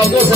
saudoso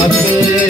सबे